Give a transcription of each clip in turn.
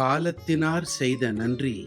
காலத்தினார் செய்த நன்றி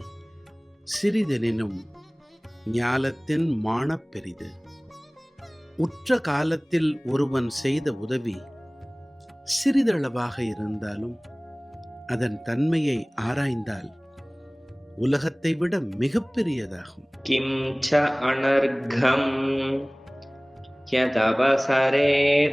சிறிதெனினும் ஞாலத்தின் மானப் பெரிது. உற்ற காலத்தில் ஒருவன் செய்த உதவி சிறிதளவாக இருந்தாலும் அதன் தன்மையை ஆராய்ந்தால் உலகத்தை விட மிகப்பெரியதாகும் கிம்ச அனர்கம்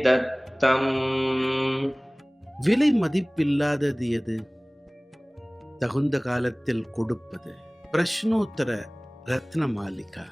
தத்தம். விலை மதிப்பில்லாதது எது? தகுந்த காலத்தில் கொடுப்பது பிரஷ்னோத்தர ரத்ன மாலிகா